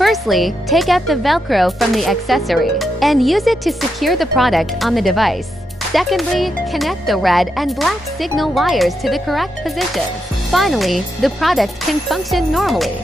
Firstly, take out the Velcro from the accessory and use it to secure the product on the device. Secondly, connect the red and black signal wires to the correct position. Finally, the product can function normally.